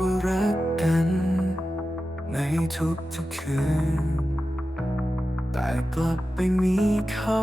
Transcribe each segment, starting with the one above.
ว่ารักกัน ในทุกทุกคืน แต่กลับไปมีเขา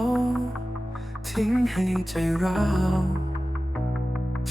ทิ้งให้ใจเรา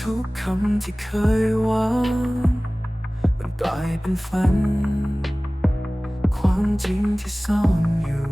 ทุกคำที่เคยหวังมันกลายเป็นฝัน ความจริงที่ซ่อนอยู่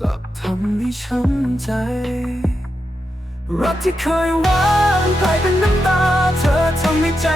กลับทำให้ช้ำใจ รักที่เคยหวานกลายเป็นน้ำตา เธอทำให้ใจ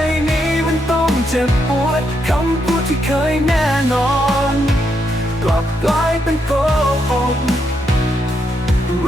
กลับกลายเป็นโกหก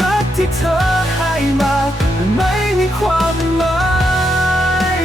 รักที่เธอให้มาไม่มีความหมาย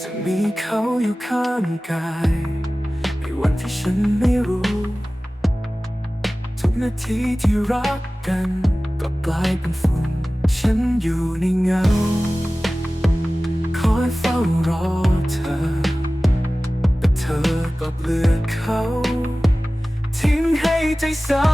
จะมีเขาอยู่ข้างกายในวันที่ฉันไม่รู้ ทุกนาทีที่รักกันก็กลายเป็นฝุ่นฉันอยู่ในเงา ก็เลือกเขา ทิ้งให้ใจเศร้า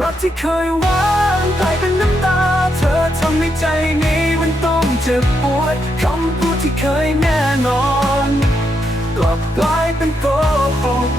รักที่เคยหวานกลายเป็นน้ำตา เธอทำให้ใจนี้มันต้องเจ็บปวดคำพูดที่เคยแน่นอนกลับกลายเป็นโกหก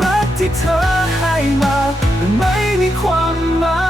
รักที่เธอให้มาไม่มีความหมา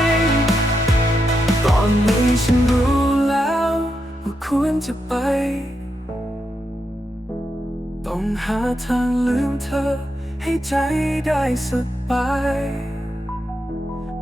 ย ตอนนี้ฉันรู้ ควรจะไป ต้องหาทางลืมเธอ ให้ใจได้สบาย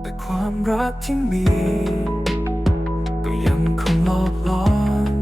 แต่ความรักที่มี ก็ยังคงหลอกหลอน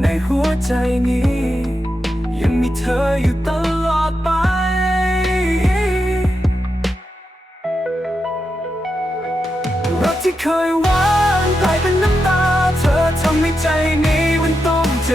ในหัวใจนี้ ยังมีเธออยู่ตลอดไปรักที่เคยหว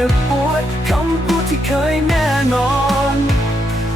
จ็บปวดคำพูดที่เคยแน่นอน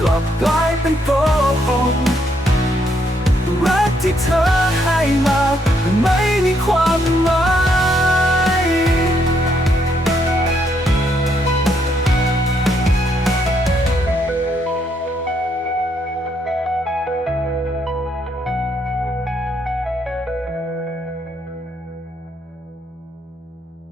กลับกลายเป็นโกหกรักที่เธอให้มา